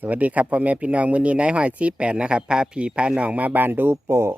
สวัสดีครับพ่อแม่พี่น้องมื้อนี้นายหอยซี่แปดนะครับพาพี่พาน้องมาบ้านดูโปะ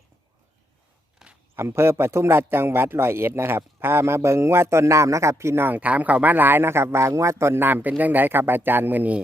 อำเภอปทุมราชจังหวัดร้อยเอ็ดนะครับพามาเบิงงว่าต้นน้ำนะครับ พี่น้องถามเขามาหลายนะครับ ว่างว่าต้นน้ำเป็นยังไงครับอาจารย์มื้อนี้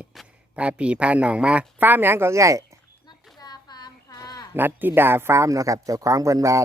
พาพี่พาน้องมาฟาร์มหยังก็เอ้ยนัทธิดาฟาร์มค่ะนัทธิดาฟาร์มเนาะครับเจ้าของเพิ่นว่า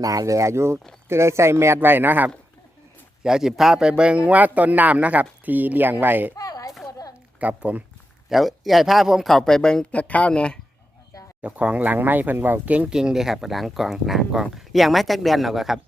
หนาแหล่อยู่ก็ได้ใส่แมสไว้เนาะครับ เดี๋ยวจิพาไปเบิงว่าต้นน้ำนะครับ ที่เลี้ยงไว้ถ้าหลายคนเลยกับผม เดี๋ยวใหญ่พาผมเข้าไปเบิงจะข้าวเนี่ยจ้ะเจ้าของหลังไม้เพิ่นเว้าเก่งๆเด้ครับ หลังกล่องหน้ากล่องเลี้ยงมาจักเดือนแล้วก็ครับ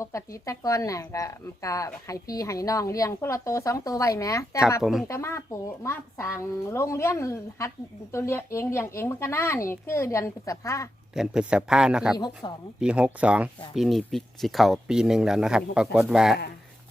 ปกติแตะกอนน่ะก็ก็ให้พี่ให้น้องเลี้ยงคนละตัวสองตัวไว้แหมแต่ครับว่าผม เพิ่งจะมาปลูกมาสั่งโรงเรียนหัดตัวเลี้ยงเองเลี้ยงเองมันก็น่านี่ คือเดือนพฤษภาเดือนพฤษภาเนาะครับ ปีหกสอง ปีหกสองจ้ะ ปีนี้ปีสิเข้าปีหนึ่งแล้วนะครับ ปีหปรากฏว่า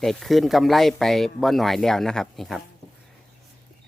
ได้ขึ้นกำไรไปบ่หน่อยแล้วนะครับนี่ครับ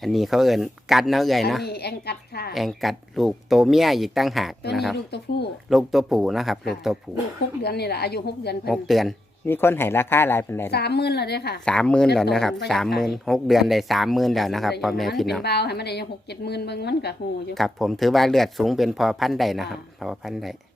อันนี้เขาเอิ่นกัดเนาะเอ่ยอันเนาะนี้แองกัดค่ะแองกัดลูกตัวเมียอีกตั้งหากตัวนะนี้ครับ ลูกตัวผู้ลูกตัวผู้นะครับ ลูกตัวผู้ลูกหกเดือนนี่แหละอายุหกเดือนหเพิ่กนเดือนมีคนให้ราคาหลายเป็นไรสามหมื่นแล้วเด้อค่ะ สามหมื่นแล้วนะครับเดี๋ยวสามหมื่นหกเดือนได้สามหมื่นแล้วนะครับพ่อแม่พี่น้องมัเป็นเบาให้มันได้ยังหกเจ็ดหมื่นเบิ่งมันก็หูอยู่ ครับผมถือว่าเลือดสูงเป็นพอพันธุ์ใดนะครับ พอพันธุ์ใดครับ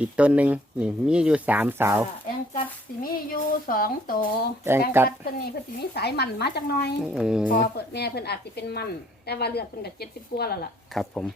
อีกต้นหนึ่งนี่มีอยู่สามเสา แองกัดสิมีอยู่สองตัวแองกัด เพิ่นนี่เพิ่นสิมีสายมันมาจักหน่อยอืมพอเปิดแม่เพิ่นอาจสิเป็นมัน แต่ว่าเลือดเพิ่นก็เจ็ดสิบกว่าแล้วล่ะ ครับผม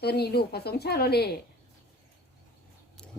ตัวนี้ลูกผสมชาโรเล่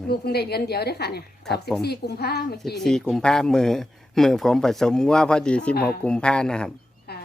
ลูกเพิ่งได้เดือนเดียวเด้อค่ะเนี่ยครับสิผบมสี่กุมภาเมื่อสิบกี้สี่นี่กุมภามือมือผมผสมว่าพอดีสิบหกกุมภานะครับ ค่ะ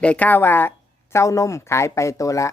ได้ข่าวว่าเศร้านมขายไปตัวละ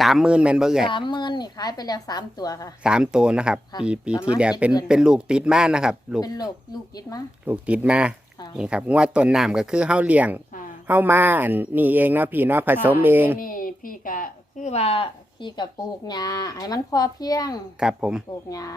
สามหมื่นแมนบ่เอ่ยสามหมื่นนี่ขายไปแล้วสามตัวค่ะ สามตัวนะครับ ค่ะปีปีประมาณที่แล้วเป็นเจ็ดเดือน เป็นลูกติดมานะครับ ลูกเป็นลูกลูกกิดมาลูกติดมาค่ะนี่ครับงวดต้นน้ำก็คือเฮาเลี้ยงค่ะเฮามาอันนี่เองเนาะพี่เนาะผสมเองค่ะดี๋ยวนี่พี่ก็คือว่าพี่ก็ปลูกหญ้าให้มันพอเพียง ครับผม ปลูกหญ้า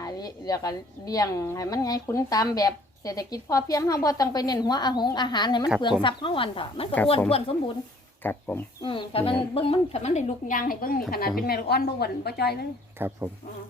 แล้วก็เลี้ยงให้มันไงคุ้นตามแบบเศรษฐกิจพอเพียงเฮาบ่ต้องไปเน้นหัวอาหงอาหารให้มันเปลืองทรัพย์เฮาวันเถอะมันก็อ้วนอ้วนสมบูรณ์ ครับผม อืมแต่มันเบิ่งมันถ้ามันได้ลูกยางให้เบิ่งนี่ขนาดเป็นแม่ลูกอ่อนบ่อ้วนบ่จ้อยเลยครับผมอืม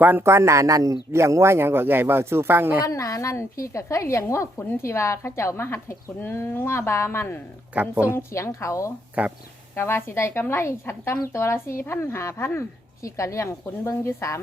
ก่อนก่อนหน้านั้นเลี้ยงวัวหยังก็เอ่ยเว้าสู่ฟังก่แหนะอนหน้านั้นพี่ก็เคยเลี้ยงงัวขุนที่ว่าเขาเจ้ามาหัดให้ขุนงัวบามันครับขุนผม ทรงเขียงเขาครับ ก็ว่าสิได้กำไรขันต่ำตัวละ4,000 5,000พี่ก็เลี้ยงขุนเบิ่งอยู่สาม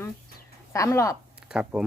สามรอบ ครับผม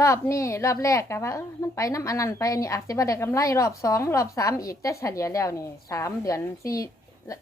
รอบนี้รอบแรกก็ว่าเออมันไปน้ำอันนั้นไปอันนี้อาจจะว่าได้กำไรรอบสองรอบสามอีกแต่เฉลี่ยแล้วนี่สามเดือนสี่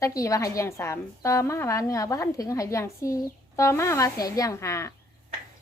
ตะกี้ว่าให้เลี้ยงสามต่อมาว่าเนื้อว่าทันถึงให้เลี้ยงสี่ต่อมาว่าเสียเลี้ยงห้า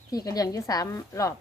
พี่ก็เลี้ยงอยู่สามรอบ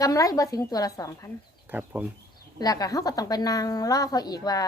กำไรบ่ถึงตัวละสองพันครับผม แล้วก็เขาก็ต้องไปนางล่อเขาอีกว่า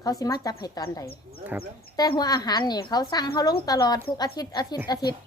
เขาสิมาจับให้ตอนใดครับ แต่หัวอาหารนี่เขาสั่งเขาลงตลอดทุกอาทิตย์อาทิตย์อาทิตย์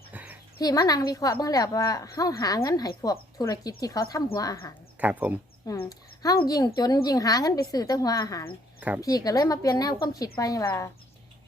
พี่มานั่งวิเคราะห์เบื้องแล้วว่าเขาหาเงินให้พวกธุรกิจที่เขาทำหัวอาหาร ครับผม อืมเฮายิ่งจนยิ่งหาเงินไปซื้อแต่หัวอาหาร ครับ พี่ก็เลยมาเปลี่ยนแนวความคิดไปว่า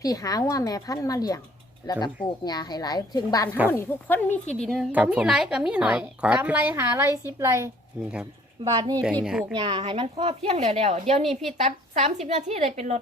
พี่หาหัวแม่พันธุ์มาเลี้ยง แล้วก็ปลูกหญ้าให้หลาย ถึงบ้านเฮานี่ทุกคนมีที่ดินครับ่บมีผมหลายก็มีหน่อยขอขอ สามไร่หาไร่สิบไร่นี่ครับ บาทนี้แปลงพี่หญ้า ปลูกหญ้าให้มันพอเพียงแล้วแล้วเดี๋ยวนี้พี่ตัดสามสิบนาทีเลยเป็นรถ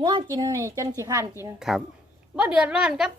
งัวกินนี่จนสิข้านกิน ครับ บ่เดือดร้อนกับ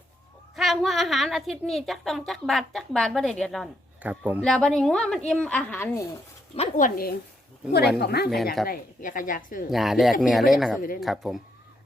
ค่าหัวอาหารอาทิตย์นี้จักต้องจักบาทจักบาทบ่ได้เดือดร้อน ครับผม แล้วบัดนี้งัวมันอิ่มอาหารนี่ มันอ้วนเองผู้ใดเข้ามาก็แม่นอยากครับได้อยากก็อยากซื้อหญ้าแรกเนื้อเลยนะครับซื้อได้ครับผม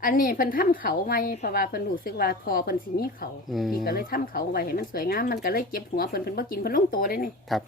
อันนี้เพิ่นทำเขาใหม่เพราะว่าเพิ่นรู้สึกว่าทอเพิ่นสิมีเขาอืมพี่ก็เลยทำเขาไว้ให้มันสวยงามมันก็เลยเก็บหัวเพิ่นเพิ่นบ่กินเพิ่นลงโตได้นี่ครับ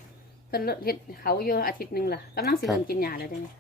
เพิ่นเฮ็ดเขาอยู่อาทิตย์หนึงล่ะกำลังสิครับเริ่มกินหญ้าแล้วเด้นี่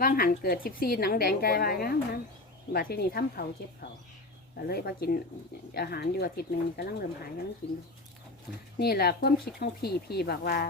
ว่างหันเกิด14หนังแดงใจวายงามนะบัดที่นี่ทำเขาเก็บเขา ก็เลยว่ากินอาหารอยู่อาทิตย์หนึงกำลังเริ่มหายกำลังกินนี่แหละความคิดของพี่พี่บอกว่า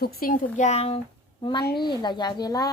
ทุกสิ่งทุกอย่างมันมีระยะเวลา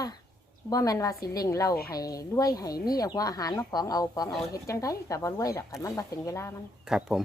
บ่แม่นว่าสิเล่งเล่าให้รวยให้มีเอาหัวอาหารมาของเอาของเอาเฮ็ดจังไดก็บ่รวยดอกคันมันบ่ถึงเวลามัน ครับผม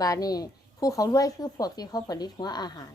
บาดนี้ผู้เขารวยคือพวกที่เขาผลิตหัวอาหาร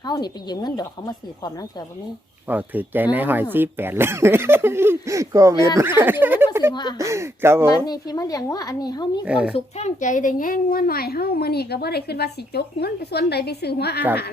เฮานี่ไปยืมเงินดอกเขามาซื้อความลังเถื่อบ่มีก็ถือใจในหอยซี่แปดเลยโควิเดืดอนหายืมเงินมาซื้อหัวอาหารครับผบามดนี้พี่มาเลี้ยงหัวอันนี้เฮามีความเออสุขทางใจได้แย่งหัวหน่อยเฮามื้อนี้ก็บ่ได้คิดว่าสิจกเงินไปส่วนใดไปซื้อหัวอาหาร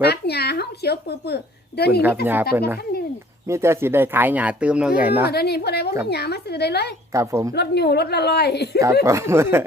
ครับ ตัดหญ้าเฮาเขียวปื้อๆเดี๋ยวนี้เพิ่มีนครับหญ้าแต่สิตัดเพิ่นบ่นะทันเดือนมีแต่สิได้ขายหญ้าตื้มเนาะใหญ่เนาะ เดี๋ยวนี้ผู้ใดว่าครับมีหยามาซื้อได้เลยครับผมรถอยู่รถละลอย ครับผม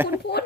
คุณคุณ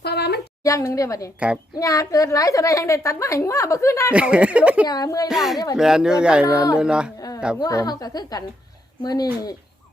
เพราะว่ามันอย่างหนึ่งเดียวบัดนี้ครับหยาเกิดหลายเท่าใดยังได้ตัดมาให้งัวบ่คือหน้าเขาลกหยาเมื่อยได้เด้บัดนี้แม่นอยู่ใหญ่แม่นอยู่เนาะออครับงัวผมเขาก็คือกันมื้อนี้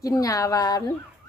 กินหญ้าหวาน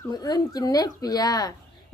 มื้ออื่นกินเนปเปีย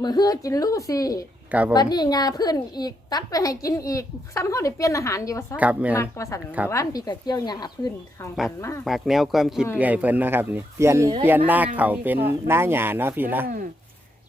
มือเฮือกินลูซี่ครับผม บัดนี้งาพื้นอีกตัดไปให้กินอีกซ้ำเฮาได้เปลี่ยนอาหารอยู่ว่าซะครับแม่นมักว่าสั่นครับ ว่านพี่ก็เกี่ยวงาพื้นเฮามัหักนมามักแนวความคิดอืมเอื่อยเพิ่นนะครับนี่เปลี่ยนดีเลยเปลี่ยนหน้านะเขาดีเป็นกว่า หน้าหยาเนาะพี่เนาะ อืม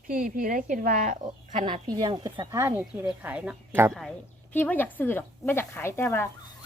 พี่พี่เลยคิดว่าโอ้ขนาดพี่เลี้ยงพฤษภานี่พี่ได้ขายเนาะพี่ครับ ขายพี่ว่าอยากซื้อหรอกไม่อยากขายแต่ว่า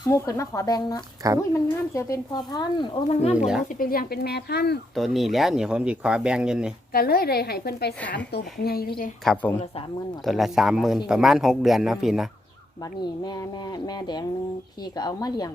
หมู่คนมาขอแบ่งเนาะครับอุ้ยมันงามเสียเป็นพอพันธุ์โอ้มันงามนี่ผมแหละว่าสิไปเลี้ยงเป็นแม่พันธุ์ตัวนี้แล้วนี่ผมสิขอแบ่งอยันนี่ก็เลยได้ให้เพิ่นไปสามตัวบักใหญ่เลยเด้ครับผม ตัวละสามหมื่นตัวละสามหมื่นประมาณหกเดือนเนาะพี่เนาะบัดนี้แม่แม่แม่แดงหนึงพี่ก็เอามาเลี้ยง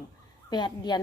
แปดเดือน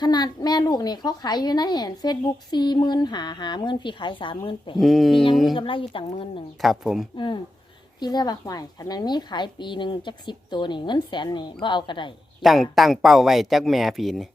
ขนาดแม่ลูกนี่เขาขายอยู่ในเฟซบุ๊กสี่หมื่นหาหาหมื่นพี่ขายสามหมื่นแปดอืพี่ยังมมีกำไรอยู่ต่างหมื่นหนึ่งครับผมอืมพี่เรียกว่าหวายคันมันมีขายปีหนึ่งจักสิบตัวนี่เงินแสนนี่บ่เอากระได ตั้งตั้งเป้าไว้จักแม่พี่นี่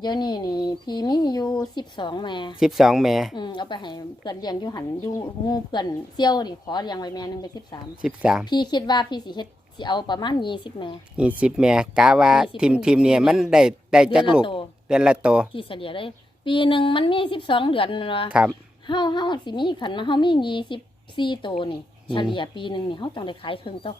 เดี๋ยวนี้นี่พี่มีอยู่สิบสองแม่สิบสองแม่อืมเอาไปให้เพื่อนเลี้ยงอยู่หันอยู่หมู่เพื่อนเซี่ยวนี่ขอเลี้ยงไว้แม่หนึงเป็นสิบสามสิบสามพี่คิดว่าพี่สิเฮ็ดสิเอาประมาณยี่สิบแม่ ยี่สิบแม่กะว่ายี่สิบทีมทีมเนี่ยมันได้ได้เดืจัอนกละลูกโตวเดือนละโตที่เฉลี่ยได้ ปีหนึ่งมันมีสิบสองเดือนเนาะครับ เฮาเฮาสิมีขันมาเฮามียี่สิบสี่ตัวนี่อืม เฉลี่ยปีหนึ่งนี่เฮาต้องได้ขายครึ่งต่อ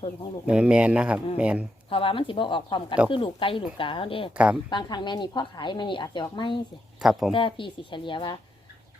ครึ่งของลูกแม่แมนนะครับ อืม แมน เพราะว่ามันสิบ่ออกพร้อมกันตก คือลูกไก่ลูกกาเฮาเด้ครับ บางครั้งแม่นี่พ่อขายแม่นี่อาจจะออกไม่สิครับผม แต่พี่สิเฉลี่ยว่า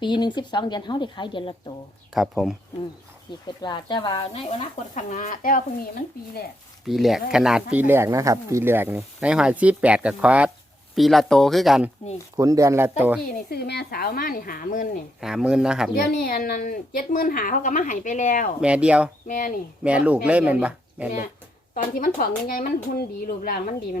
ปีหนึ่งสิบสองเดือนเฮาได้ขายเดือนละโตวครับผม อืมพี่คิดว่าแต่ว่าในอนาคตข้างหน้าแต่ว่าพรุ่งนี้มันปีแรก ปีแรกขนาดปีแรกนะครับ ปีแรกนี่ในหอยซีแปดกับคอส ปีละโตคือกัน นี่ขุนเดือนละตะโตกี้นี่ซื้อแม่สาวมานี่หาหมื่นนี่หาหมื่นนะครับเดี๋นี่ยวนี้อันนั้นเจ็ดหมื่นหาเขาก็มาให้ไปแล้ว แม่เดียว แม่นี่แม่ลูกเลยแม่นบ่แม่แม่ลูกตอนที่มันของยังไงมันหุ่นดีรูปร่างมันดีแมั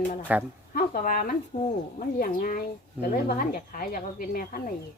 นบ่ล่ะครับ เฮาก็ว่ามันหูมันเลี้ยงง่ายก็เลยอืมว่าท่านอยากขายอยากเอาเป็นแม่พันธุ์อะไรอีก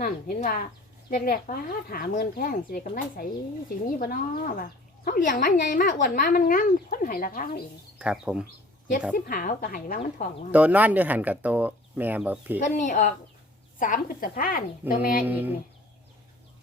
นั่นเห็นว่าแรกๆว่าหาหมื่นแพงสิได้กำไรใสสิมีบ่เนาะว่าเขาเลี้ยงมาใหญ่มากอ้วนมามันงามคนให้ราคาเขาเอง ครับผม เจ็ดครับสิบหาเขาก็ให้ว่ามันทองว่าโตนอนอยู่หันกับโตแม่บอกพี่ เพิ่นนี่ออกสามพฤษภานี่ตัวแม่อีกนี่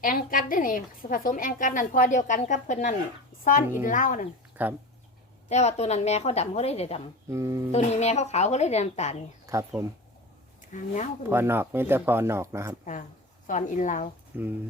แองกัดด้วยนี่ผสมแองกัดนั่นพอเดียวกันกับเพิ่นนั่นซ่อนอินเล่าวนั่นครับ แต่ว่าตัวนั้นแม่เขาดำเขาได้แต่ดอืมำตัวนี้แม่เขาขาวเขาได้แต่น้ำตาลนี่ครับผม หางเงาพอนอกไม่แต่พอนอกนะครับ อ่าซ่อนอินเล่าวอืม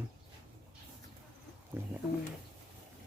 นี่นะอืม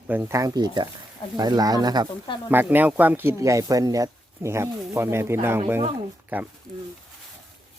เบิ่งทางพี่จะ อันนี้หลายๆนะครับผสซ่อนมักแนวความคิดใหญ่เพิ่นเนี่ย นี่ครับนี่พ่อแม่พี่น้องเบิ่งนี่ครับอืม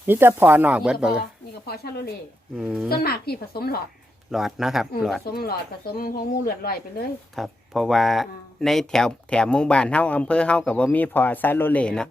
นี่แต่พอนอกเบิดนี่เบิก็ดพอนี่ก็พอชาโลเล่อืมส่วนมากพี่ผสมหลอดหลอดนะครับอืมหลอผดสมหลอดผสมหัวงูเลือดลอยไปเลยครับ เพราะว่าอ่าในแถวแถวหมู่บ้านเฮาอำเภอเฮากับว่ามีพอซาโลเล่เนาะ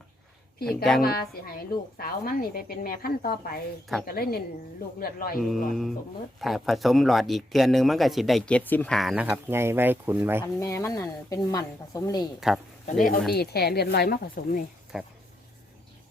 พี่ยัก็งว่าสิให้ลูกสาวมันนี่ไปเป็นแม่พันธุ์ต่อไปครับพี่ก็เลยเน้นลูกเลือดลอยอืมหลอดผสมเบิดถ้าผสมหลอดอีกเทื่อนึงมันก็สิได้เจ็ดสิบหานะครับใหญ่ไว้ขุนไว้ อันแม่มันนั่นเป็นหมันผสมเหลครับ ก็เลยเอามันดีแทนเลือดลอยมาผสมนี่ครับ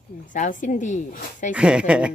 อืมสาวสิ้นดี ใส่สีเพิ่น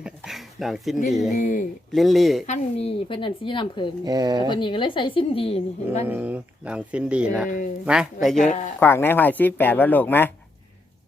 น้องสิ้นลิดี ลลี่ลินลี่ฮันนี่เพิ่นนั่นสีน้ำเพิงเออ แล้วเพิ่นนี่ก็เลยใส่สิ้นดีนี่เห็นว่าอืมน้องสิ้นดีนะเออมาไปอยืนขวางในหอยซีแปดว่าลูกมา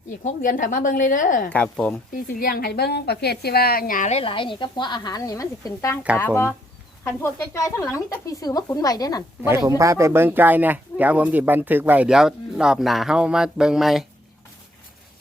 อีกหกเดือนถ้ามาเบิ่งเลยเด้อครับผม พี่สิเลี้ยงให้เบิ่งประเภทที่ว่าหญ้าหลายๆนี่กับหัวอาหารนี่มันสิขึ้นตั้งครับขาผม บ่ คันพวกจ้อยๆทั้งหลังมีแต่พี่ซื้อมาขุนไว้เด้อนั่นบ่ให้ด้ผมอยู่พาในไปเบิ้งจอยเนี่ยเดี๋ยวผมสิบันทึกไว้เดี๋ยวรอบหน้าเฮามาเบิ้งใหม่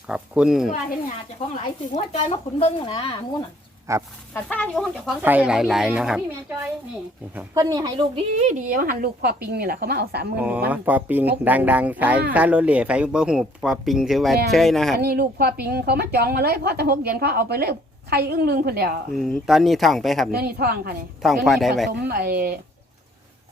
ขอบคุณ ว่าเห็นหญ้าเจ้าของหลายซื้อหัวจ้อยมาขุนเบิ่งนะหมู่นั่นครับขันซ่าอยู่ห้องเจ้าของไฟหลายๆนะครับ มีแม่จ้อยนี่นี่ครับเพิ่นนี่ให้ลูกดีดีมาหันลูกพอปิงนี่แหละเขามาเอาสามหมื่นอ๋อลูกมัน ปอปิงพกมันดังๆสายอ่า ซาโลเล่ไฟบ่หูปอปิงชื่อว่าเชยนะครับ อันนี้ลูกพอปิงเขามาจองมาเลยพ่อตะหกเดือนเขาเอาไปเลย ใครอึ้งลึงเพิ่นแล้วอืมตอนนี้ท่องไปครับเดี๋ยวนี่นี้ท้องค่ะนี่ท้องพอได้เยวไว้นี้ผสมไอ้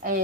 ไอ้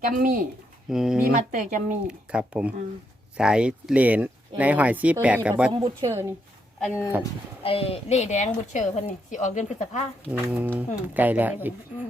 แกัมมี่อืมบีมาเตอร์แกัมมี่ครับผม อ่า สายเลนในหอยซีแปดกับบบออสผสมบุตรเชอร์นี่ อันครับ ไอ้เล่แดงบุตรเชอร์เพิ่นนี่สิออกเดือนพฤษภาอืมอืมใกล้แล้วอีกอืม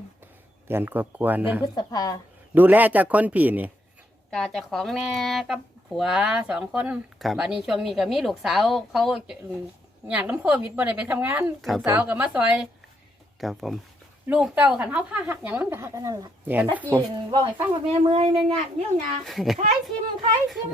เดือนกว่าๆเดือนะนพฤษภาดูแลจากคนพี่นี่ กาเจะของแน่กับผัวสองคนครับบัดนี้ช่วงนี้ก็มีลูกสาวเขา อืมอยากน้ำโควิดบ่ได้ไปทำงานครับ ลูกสาวผมก็มาซอย ครับผม ลูกเต้าขันเฮาผ้าหักหยังมันก็หักกันนั่นล่ะแม่น แต่ตะกี้ผมบอกให้ฟังว่าแม่เมื่อยแม่ยากเยี่ยวยาคายชิมคายชิม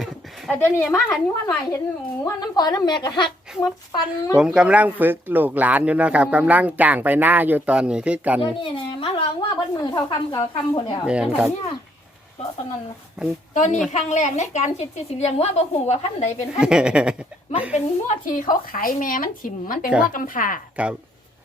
แต่เดี๋ยวนี้มาหันว่าหน่อยเห็นว่าน้ำพอน้ำแม่ก็หักมาปันาผมกำลังฝึกลูกหลานอยู่นะครับกำลังจ้างไปหน้าอยู่ตอนนี้คือกัน เดี๋ยวนี้เนี่ยมาลองว่าเบดมือเท่าคำกับคำพอแล้วแม่นครับแต่เนี่ยเพราะตอนนั้นน่ะมัน ตอนนี้ครั้งแรกในการคิดที่สิเลี้ยงว่าบ่ฮู้ว่าพันธุ์ใดเป็นพันธุ์ใด มันเป็นงวดที่เขาขายแม่มันถิ่มมันเป็นครับงวดกำพร้าครับ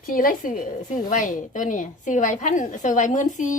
พี่เลยซื้อซื้อไว้ตัวนี้ซื้อไว้พันซื้อไว้หมื่นสี่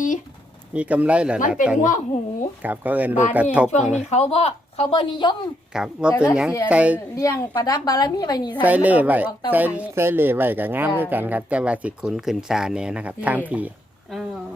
มีกำไรเหรอมันล่ะเป็นตอนงัวนี้หูครับเขาเอิ้นลูกบาดกระนี้ทบช่วงมานี้เขาบ่เขาบ่นิยมครับว่าเป็นหยังแต่ละใส่เสียเลี้ยงประดับบารมีไว้นี่ใส่เล่ไว้ออกเต้าใส่ให้ใส่เล่ไว้ก็งามจ้าด้วยกันครับ แต่ว่าสิขุนขึ้นชาแน่นะครับเล่ทางพี่ เออ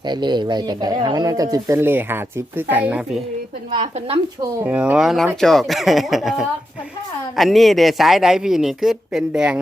ใส่เล่ไว้ก็ได้พี่ก็ได้ถ้ามันมันก็สิเป็นเล่หาสิบคือกันนะพี่ใส่สิเพิ่นว่าเพิ่นน้ำโชคอ๋อน้ำโชคเพิ่นบ่ได้ดอกเพิ่นถ้าอันนี้เดสายใดพี่นี่คือเป็นแดง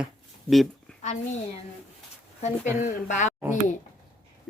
บีบ อันนี้อันเพิ่นเป็นบานี่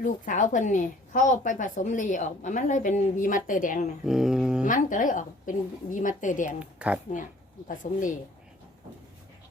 ลูกสาวเพิ่นนี่ เขาเอาไปผสมเลออก มันเลยเป็นวีมาสเตอร์แดงแหมอืมมันก็เลยออกเป็นวีมาสเตอร์แดงครับ เนี่ย ผสมเล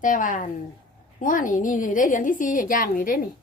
แต่ว่าอันง้อนี่นี่ได้เดือนที่สี่ย่างนี่ได้นี่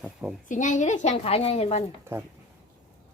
ครับผมสิใหญ่ยังได้แข่งขาใหญ่เห็นบ่นครับ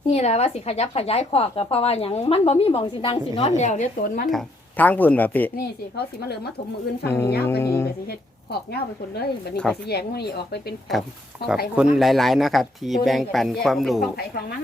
นี่แหละว่าสิขยับขยายคอกก็เพราะว่าหยังมันบ่มีหม่องสิดังสินอนแล้วเดี๋ยวตนมันครับ ทางพุ่นป่ะพี่ นี่สิเขาสิมาเริ่มมาถมมืออื่นฟังนี่ยาวไปนี่ก็สิเฮ็ดคอกยาวไปคนเลยบัดนี้ครัก็บ สิแยกมื้อนี้ออกไปเป็นคครัอบกของขอบไผขงคุณมันหลาย ๆ นะครับ ที่แบ่งปันความรู้ของไผของมัน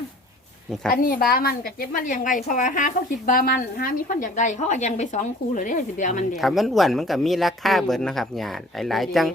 นี่ครับ อันนี้บามันก็เก็บมาเลี้ยงไว้เพราะว่าหาเขาคิดบามันหามีคนอยากได้เขาก็ยังไปสองคู่เลยเด้สิเดียวมันเดียว ถ้ามันอ้วนมันก็มีราคาอืม เบิดนะครับหยาหลาย ๆ จัง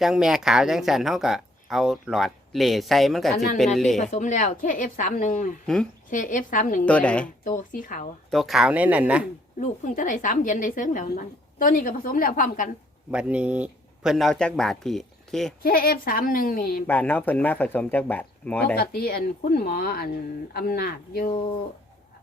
จังแม่ขาวจังสันเขาก็ เอาหลอดเหล่ใส่มันก็อันสินั้นเป็นน่ะเหล่ที่ผสมแล้ว KF31 หึ KF31 ตัวไหนตัวสีขาว ตัวขาวในนั่นนะอืมลูกเพิ่งจะได้สามเดือนได้เซิงแล้วมันตัวนี้ก็ผสมแล้วพร้อมกัน บัดนี้เพิ่นเอาจักบาทพี่เค KF31 นี่บ้านเฮาเพิ่นมาผสมจักบาทหมอปใดกติอันคุณหมออันอำนาจอยู่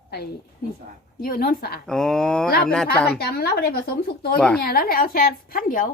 ไอ้นี่อยู่โนนสะอาดอ๋อเราอำเป็นาจนพาฟาร์ปม ระจำเราบ่ได้ผสมทุกตัวอยู่ว่า เนี่ยแล้วเลยเอาแค่พันเดียว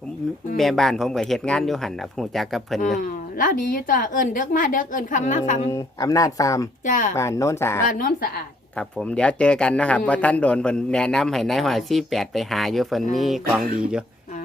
ผมอืมแม่บ้านผมก็เฮ็ดงานอยู่หั่นน่ะฮู้จักกับเพิ่นเลยอ่าเราดีอยู่ตัวเอิ้นเด็กมาเด็กเอิ้นคำมาคอืมอำนาจฟาร์มำจ้าบ้านโน้นสะอาด บ้านโนนสะอาด ครับผมเดี๋ยวเจอกันนะครับอืม ว่าท่านโดนเพิ่นแนะนำให้นายหอยซี่แปดไปหาอยู่เพิ่นมีอ่าของดีอยู่ อ่า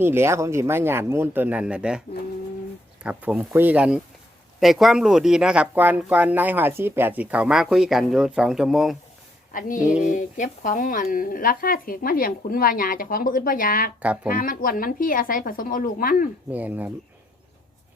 นี่แหละผมสิมาหยาดมูลตัวนั้นน่ะเด้ออืมครับ ผมคุยกันแต่ความรู้ดีนะครับก่อนก่อนนายหอยซี่แปดสิเข้ามาคุยกันอยู่สองชั่วโมง อันนี้อืมเจ็บของอันราคาถือมาเลี้ยงขุนว่าหยาเจ้าของบ่อึดบ่อยากครับผมถ้ามันอ้วนมันพี่อาศัยผสมเอาลูกมันแม่นครับ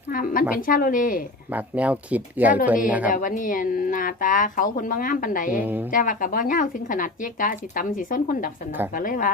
ถ้ามันเป็นชาโลเล่มักแนวคิดเอื่อชายโลเพิ่นเล่นะครัแต่บวันนี้หน้าตาเขาคนบ่งามปานใดอืมแต่ว่าก็บ่ยาวถึงขนาดเจ๊กะสิตำสิส้นคนดักสนอครักบก็เลยว่า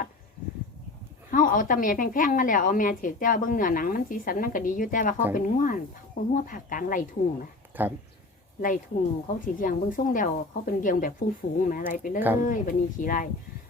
เฮาเอาแตะเมียแพงๆมาแล้วเอาเมียถือแต่ว่าเบิ่งเนื้อหนังมันสีสันมันก็ดีอยู่แต่ว่าเขาเป็นง่วนเขาง่วภาคกลางไหลทุ่งนะครับ ไหลทุ่งเขาสิเลี้ยงเบิ่งส่งเดียวเขาเป็นเลี้ยงแบบฟุ้งๆแหมไหลไปเลครับ ยบัดนี้ขี่ไล่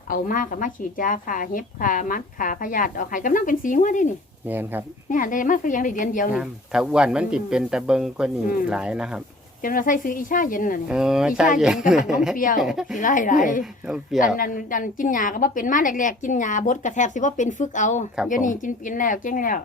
เอามากกับมาฉีดยาคาเห็บคามัดคาพยาธิเอาไห้กำลังเป็นสีงัวเดินี่แม่นครับเนี่ยได้มาคือยังได้เดือนเดียวนี่งามถ้าอ้วนมันสิอืมเป็นตะเบิงกว่านี้อืม หลายนะครับ จนเราใส่ซื้ออีชาเย็นน่ะนี่เอออีใช่ชาเย็เย็นนกับน้ำเปรี้ยวขี่ไล่หลายน้ำเปรี้ยวอันนั้นอันกินยาก็บ่เป็นมาแรกๆกินยาบดกระแทบสิว่าเป็นฝึกเอาครับ เดี๋ยวนี้กินเป็นแล้วเก่งแล้ว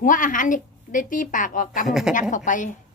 หัวอาหารนี่ได้ตีปากออกกำยัดเข้าไป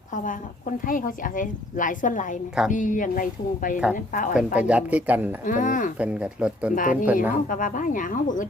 เพราะว่าคนไทยเขาสิอาศัยหลายส่วนหลายไหมครับ ดีอย่างไรทุงไปครับนั่นปลาอ่อนเพิ่นประหยัดปลาที่กันน่ะเพิ่นอืมเพิ่นก็ลดต้นบาทุทนนี้เพิ่นเนาะ เฮาก็ว่าบ้าหยาเฮาบ่อึด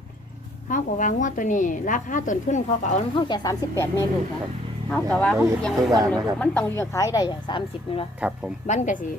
เฮาก็ว่างวดตัวนี้ ราคาต้นทุนเขาก็เอาเฮาแค่38แม่ลูกนะเฮาก็ว่าเฮาเลี้ยงมันก่อนเลยลูกมันต้องเลี้ยงขายได้อะ30นี่ว่า ครับผม มันก็สิ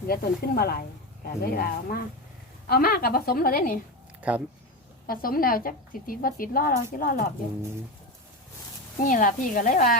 เหลือต้นทุนบ่หลายก็เลยเอามา เอามากับผสมแล้วได้นี่ครับผสมแล้วจักสิติดบ่ติดรอเราสิรอรอบออืยู่มนี่ล่ะพี่ก็เลยว่า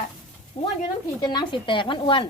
ง่วนอยู่น้ำผีจนนางสิแตกมันอ้วน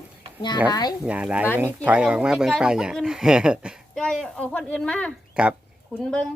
หยาครับหลายหญ้าหลายบ้านยังนี้กินถอยออกมาแล้วเบิ่งใจปลาเอาหญ้าคนอื่นจอยเอาคนอื่นมาครับ ขุนเบิ่ง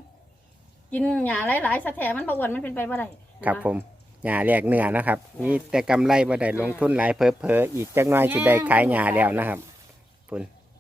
กินหยาหลายๆสะแถมันบ่อ้วนมันเป็นไปบ่ได้ครับผมหญ้าแลกเนื้อนะครับมีแต่กำไรบ่ได้ลงทุนหลายเพ้อเพอๆอีกจักหน้อยสิได้ขายหญ้าแล้วนะครับ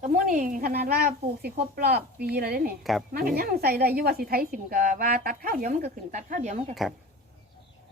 ก็มื้อนี้ขนาดว่าปลูกสิครบรอบปีแล้วเด้นี่ครับ มันก็ยังใส่ได้อยู่ว่าสิไถสิมก็ว่าตัดข้าวเดียวมันก็ขึ้นตัดข้าวเดียวมันก็ครับ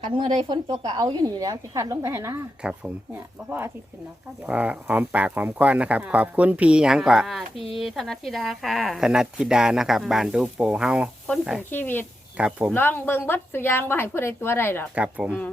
กันมื้อใดฝนตกก็เอาอยู่นี่แล้วสิคัดลงไปให้หน้าครับผมเนี่ยบ่พออาทิตย์ขึ้นเนาะข้าวเดียว ก็หอมปากหอมคอนะครับอ่าขอบคุณพี่หยังกว่าอ่าพี่ธนธิดาค่ะ ธนัทธิดานะครับอ่าบ้านดูโปเฮาคนสู่ชีวิตครับผมลองเบิ่งเบิดสุอยางบ่ให้ผู้ใดตัวใดหรอกครับผมอืม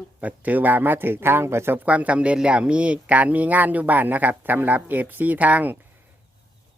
ถือว่ามาถึงทางอืม ประสบความสำเร็จแล้วมีการมีงานอยู่บ้านนะครับสำหรับเอฟซีทาง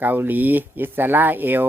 เกาหลี อิสราเอล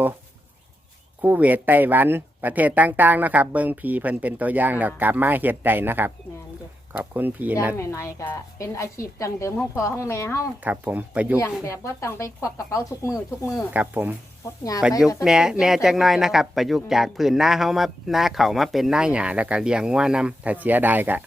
คูเวตไต้หวันประเทศต่างๆนะครับ เบิ้งพีเพิ่นเป็นตัวอย่างแล้วกลับมาเฮ็ดได้นะครับ แม่นอยู่ขอบคุณพีย่านะงหน่อยๆก็เป็นอาชีพดังเดิมของพ่อของแม่เฮาครับผมประยุกเลี้ยต์งแบบว่าต้องไปควักกระเป๋าทุกมือทุกมือครับผม พดยาประยุกต์ไปแน่ก็ต้องแน่จักหน้อยนะครับ ประยุกต์อืมจากพื้นหน้าเฮามาหน้าเขามาเป็นหน้าหยาแล้วก็เลี้ยงงัวนำถ้าเสียดายก็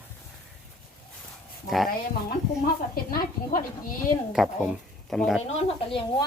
หมองใดหมองมันคุ้มเฮาก็เฮ็ดหน้ากินพอได้กินครับผม สำหรับหมองใดโน่นเฮาก็เลี้ยงวัว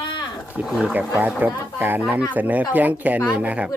คลิปนี้กับฟ้าจบการนำเสนอเพียงแค่นี้นะครับ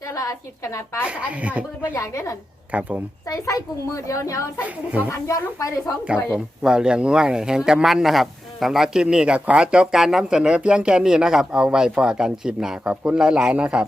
แต่ละอาทิตย์ขนาดปลาสะอาดนิดหน่อยบื้อบ่อยากได้นั่นครับผมใส่ใส่กุ้งมือเดียวเนี่ยเอาใส่กุ้งสองอันย้อนลงไปได้สองครับถ้วยผมว่าเรื่องงัวเนี่ยแหงจะมันนะครับอืมสำหรับคลิปนี้ก็ขอจบการนำเสนอเพียงแค่นี้นะครับ เอาไว้พอกันคลิปหน้าขอบคุณหลาย ๆ นะครับ